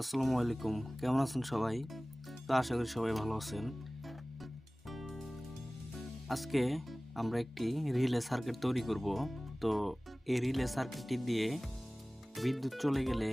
আসসালামু আলাইকুম। কেমন আছেন সবাই? তো আশা করি সবাই ভালো আছেন। আজকে আমরা একটি রিলে সার্কিট তৈরি করব। তো এই রিলে সার্কিটটি দিয়ে বিদ্যুৎ চলে গেলে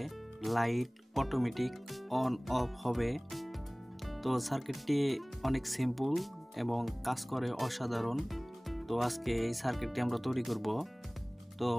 লাইট অটোমেটিক অন অফ হবে। তো সার্কিটটি অনেক সিম্পল এবং কাজ করে অসাধারণ। তো আজকে এই সার্কিটটি আমরা তৈরি করব। তো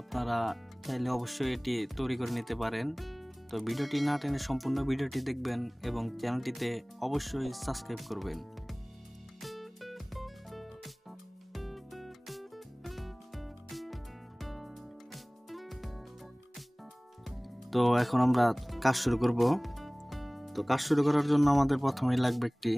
আপনারা চাইলে অবশ্যই এটি তৈরি করে নিতে পারেন। তো ভিডিওটি না টেনে সম্পূর্ণ ভিডিওটি দেখবেন এবং চ্যানেলটিতে অবশ্যই সাবস্ক্রাইব করবেন। তো এখন আমরা কাজ শুরু করব। তো কাজ শুরু করার জন্য আমাদের প্রথমেই লাগবে একটি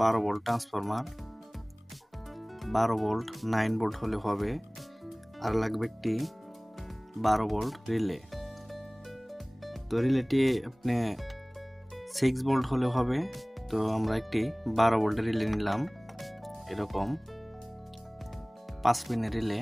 বারো ভোল্ট ট্রান্সফরমার। বারো ভোল্ট, নাইন ভোল্ট হলে হবে। আর লাগবে একটি বারো ভোল্ট রিলে। তো রিলেটি আপনি সিক্স ভোল্ট হলে হবে। তো আমরা একটি বারো ভোল্টের রিলে নিলাম। এরকম পাঁচ পিনের রিলে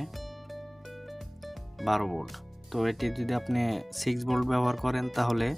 বারো ভোল্ট তো এটি যদি আপনি সিক্স ভোল্ট ব্যবহার করেন তাহলে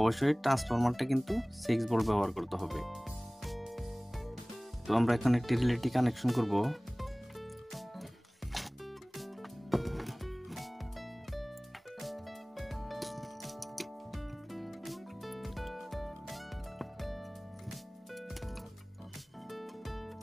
অবশ্যই ট্রান্সফরমারটা কিন্তু সিক্স ভোল্ট ব্যবহার করতে হবে। তো আমরা এখন একটি রিলেটি কানেকশন করব।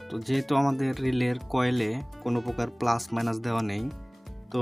তো যেহেতু আমাদের রিলের কয়েলে কোনো প্রকার প্লাস মাইনাস দেওয়া নেই, তো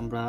আমরা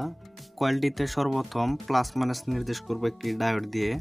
কয়েলটিতে সর্বপ্রথম প্লাস মাইনাস নির্দেশ করব একটি ডায়োড দিয়ে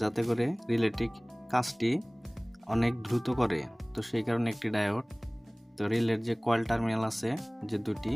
যাতে করে রিলেটিক কাজটি অনেক দ্রুত করে। তো সেই কারণে একটি ডায়োড। তো রিলের যে কয়েল টার্মিনাল আছে, যে দুটি,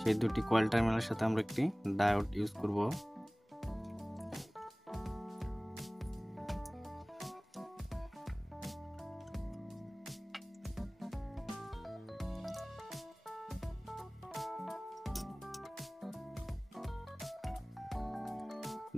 সেই দুটি কয়েল টার্মিনালের সাথে আমরা একটি ডায়োড ইউজ করব।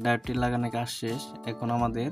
ডায়োডটি লাগানো কাজ শেষ। এখন আমাদের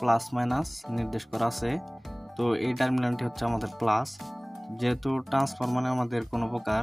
প্লাস মাইনাস নির্দেশ করা আছে। তো এই টার্মিনালটি হচ্ছে আমাদের প্লাস যেহেতু ট্রান্সফরমারে আমাদের কোনো প্রকার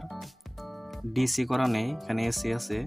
ডিসি করা নেই, এখানে এসি আছে,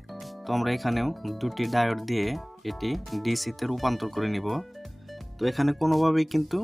তো আমরা এখানেও দুটি ডায়োড দিয়ে এটি ডিসিতে রূপান্তর করে নিব। তো এখানে কোনোভাবেই কিন্তু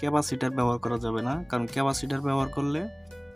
ক্যাপাসিটার ব্যবহার করা যাবে না, কারণ ক্যাপাসিটার ব্যবহার করলে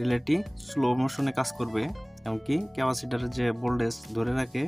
রিলেটি স্লো মোশনে কাজ করবে, এমনকি ক্যাপাসিটারের যে ভোল্টেজ ধরে রাখে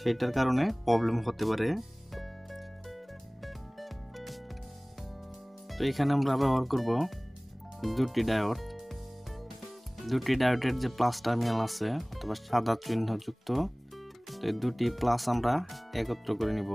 সেটার কারণে প্রবলেম হতে পারে। তো এখানে আমরা ব্যবহার করব দুটি ডায়োড দুটি ডায়োডের যে প্লাস টার্মিনাল আছে অথবা সাদা চিহ্নযুক্ত, তো এই দুটি প্লাস আমরা একত্র করে নিব।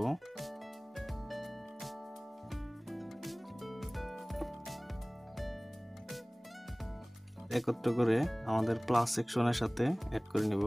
একত্র করে আমাদের প্লাস সেকশনের সাথে অ্যাড করে নিব।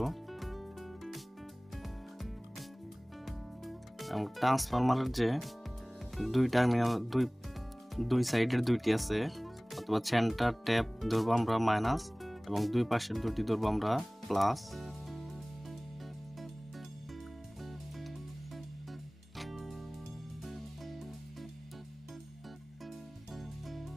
এবং ট্রান্সফরমারের যে দুই টার্মিনাল, দুই দুই সাইডের দুইটি আছে, অথবা সেন্টার, ট্যাপ ধরবো আমরা মাইনাস এবং দুই পাশের দুটি ধরবো আমরা প্লাস।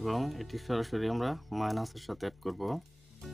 এবং এটি সরাসরি আমরা মাইনাসের সাথে অ্যাড করব।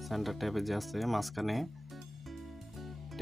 সেন্টার ট্যাপে যে আছে, মাঝখানে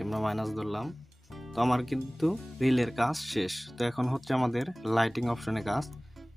আমরা মাইনাস ধরলাম। তো আমার কিন্তু রিলের কাজ শেষ। তো এখন হচ্ছে আমাদের লাইটিং অপশনে কাজ।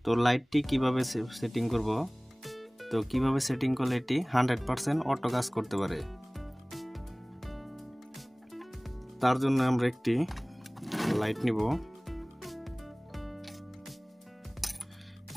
তো লাইটটি কীভাবে সেটিং করব? তো কীভাবে সেটিং করলে এটি হান্ড্রেড পারসেন্ট অটো কাজ করতে পারে? তার জন্য আমরা একটি লাইট নিব।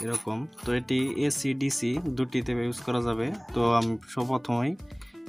এরকম। তো এটি এসি ডিসি দুটিতে ইউজ করা যাবে। তো আমি সর্বপ্রথমেই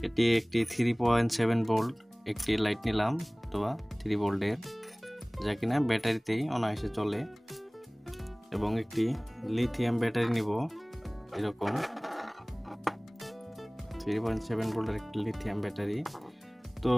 এটি একটি থ্রি পয়েন্ট সেভেন ভোল্ট একটি লাইট নিলাম। অথবা থ্রি ভোল্টের যা কিনা ব্যাটারিতেই অনায়াসে চলে। এবং একটি লিথিয়াম ব্যাটারি নিব, এরকম। থ্রি পয়েন্ট সেভেন ভোল্টের একটি লিথিয়াম ব্যাটারি। তো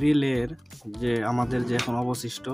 রিলের যে আমাদের যে এখন অবশিষ্ট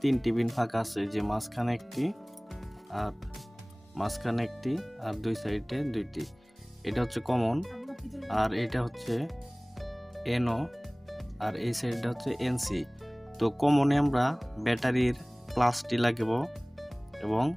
তিনটি বিন ফাঁকা আছে, যে মাঝখানে একটি আর মাঝখানে একটি আর দুই সাইডে দুইটি। এটা হচ্ছে কমন আর এটা হচ্ছে এনও আর এই সাইডটা হচ্ছে এনসি তো কমনে আমরা ব্যাটারির প্লাসটি লাগাব এবং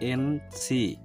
এনসি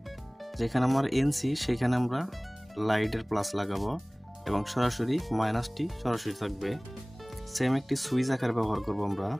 যেখানে আমার এনসি সেখানে আমরা লাইটের প্লাস লাগাবো এবং সরাসরি মাইনাসটি সরাসরি থাকবে। সেম একটি সুইচ আকার ব্যবহার করব আমরা।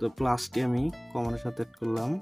তো প্লাসটি আমি কমনের সাথে করলাম।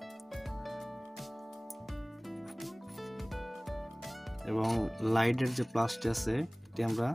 এবং লাইটের যে প্লাসটি আছে, এটি আমরা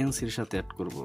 এনসির সাথে অ্যাড করব।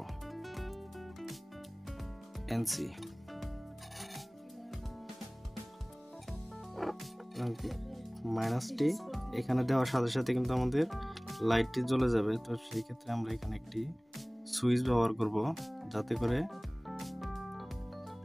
এনসি। মাইনাসটি এখানে দেওয়ার সাথে সাথে কিন্তু আমাদের লাইটটি জ্বলে যাবে। তো সেই ক্ষেত্রে আমরা এখানে একটি সুইচ ব্যবহার করব, যাতে করে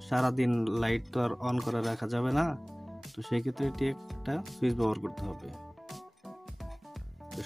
সারাদিন লাইট তো আর অন করে রাখা যাবে না। তো সেই ক্ষেত্রে এটি একটা সুইচ ব্যবহার করতে হবে।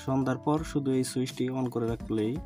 সন্ধ্যার পর শুধু এই সুইচটি অন করে রাখলেই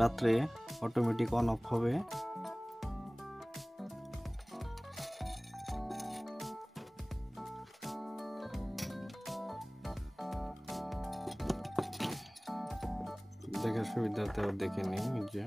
রাত্রে অটোমেটিক অন অফ হবে। দেখার সুবিধাতে দেখে নিই যে।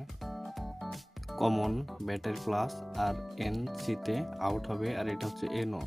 কমন ব্যাটারি প্লাস আর এন সিতে আউট হবে, আর এটা হচ্ছে এনও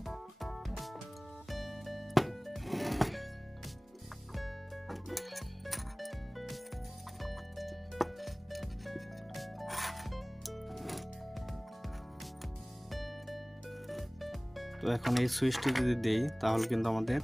তো এখন এই সুইচটি যদি দেই, তাহলে কিন্তু আমাদের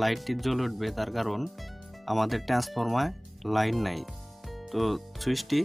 লাইটটি জ্বলে উঠবে। তার কারণ আমাদের ট্রান্সফরমার লাইন নাই। তো সুইচটি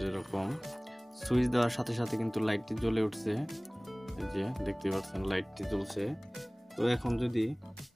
যেরকম সুইচ দেওয়ার সাথে সাথে কিন্তু লাইটটি জ্বলে উঠছে। যে দেখতে পাচ্ছেন, লাইটটি জ্বলছে। তো এখন যদি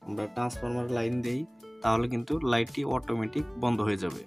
আমরা ট্রান্সফরমার লাইন দেই, তাহলে কিন্তু লাইটটি অটোমেটিক বন্ধ হয়ে যাবে।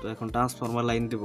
তো এখন ট্রান্সফরমার লাইন দেব।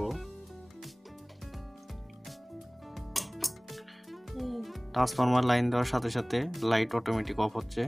ট্রান্সফরমার লাইন দেওয়ার সাথে সাথে লাইট অটোমেটিক অফ হচ্ছে।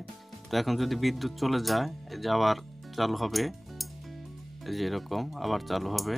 তো এখন যদি বিদ্যুৎ চলে যায়, এই যে আবার চালু হবে। এই যে এরকম আবার চালু হবে।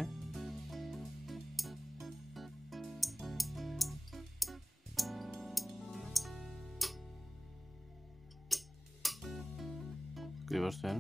বুঝতে পারছেন?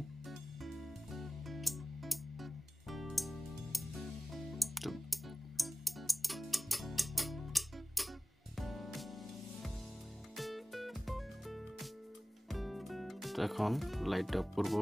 তো এখন লাইট অফ করব।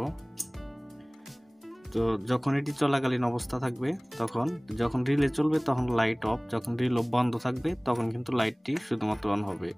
তো যখন এটি চলাকালীন অবস্থা থাকবে, তখন যখন রিলে চলবে, তখন লাইট অফ যখন রিল বন্ধ থাকবে, তখন কিন্তু লাইটটি শুধুমাত্র অন হবে।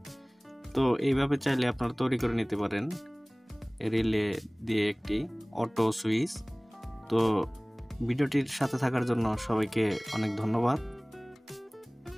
তো এইভাবে চাইলে আপনারা তৈরি করে নিতে পারেন। রিলে দিয়ে একটি অটো সুইচ তো ভিডিওটির সাথে থাকার জন্য সবাইকে অনেক ধন্যবাদ।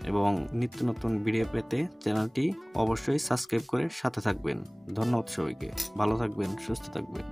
এবং নিত্য নতুন ভিডিও পেতে চ্যানেলটি অবশ্যই সাবস্ক্রাইব করে সাথে থাকবেন। ধন্যবাদ সবাইকে। ভালো থাকবেন, সুস্থ থাকবেন।